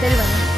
göster bana.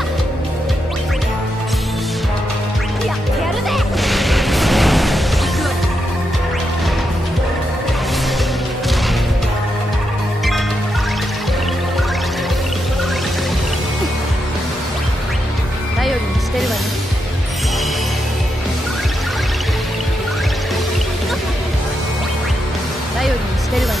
してるわね。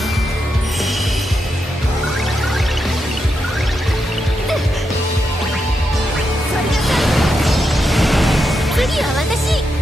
次は私。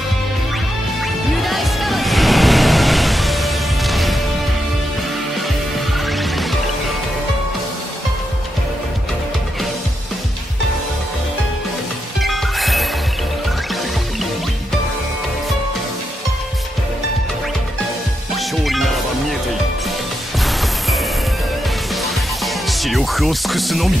死力を尽くすのみ。や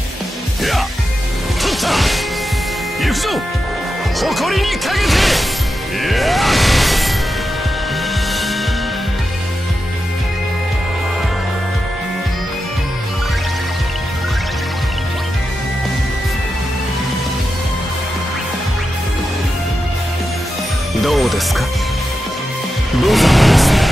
取った。行くぞ。誇りにかけて。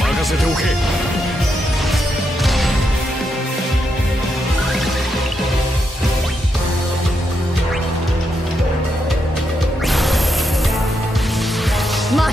任せておけ。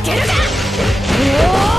けるか。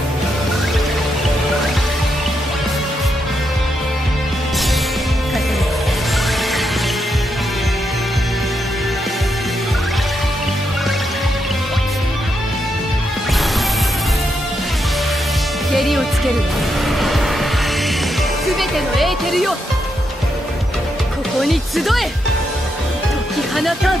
ここに集え。解き放たん。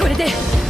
これで。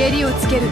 けりをつける。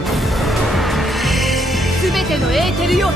全てのエーテルよ。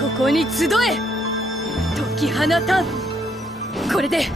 ここに集え。解き放たん。これで諦めて。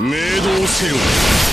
明動せよ。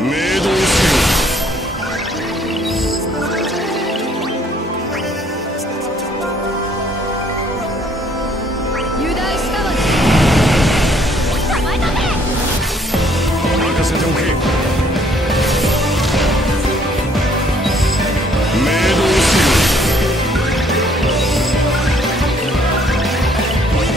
明動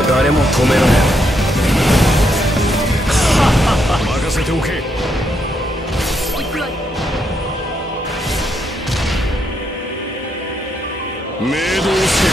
り誰も止められ任せておけ。明動す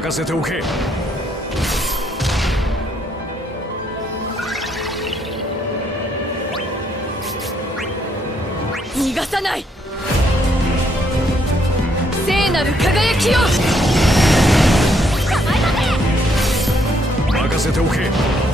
任せておけ。逃がさない。聖なる輝きを。任せておけ。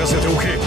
任せておけ。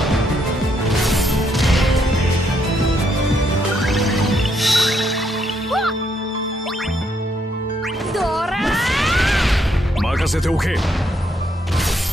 任せておけ。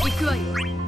行くわよ。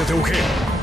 せておけ。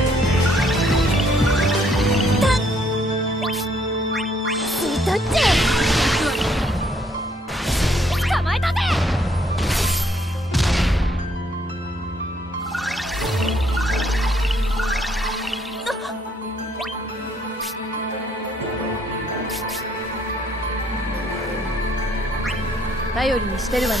してるわ、ね、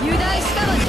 油断したわね。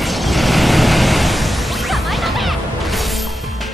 構ません。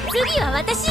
次は私。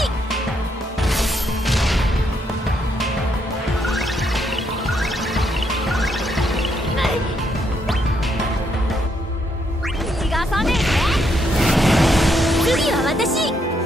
次は私。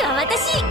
は私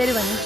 தெருவணி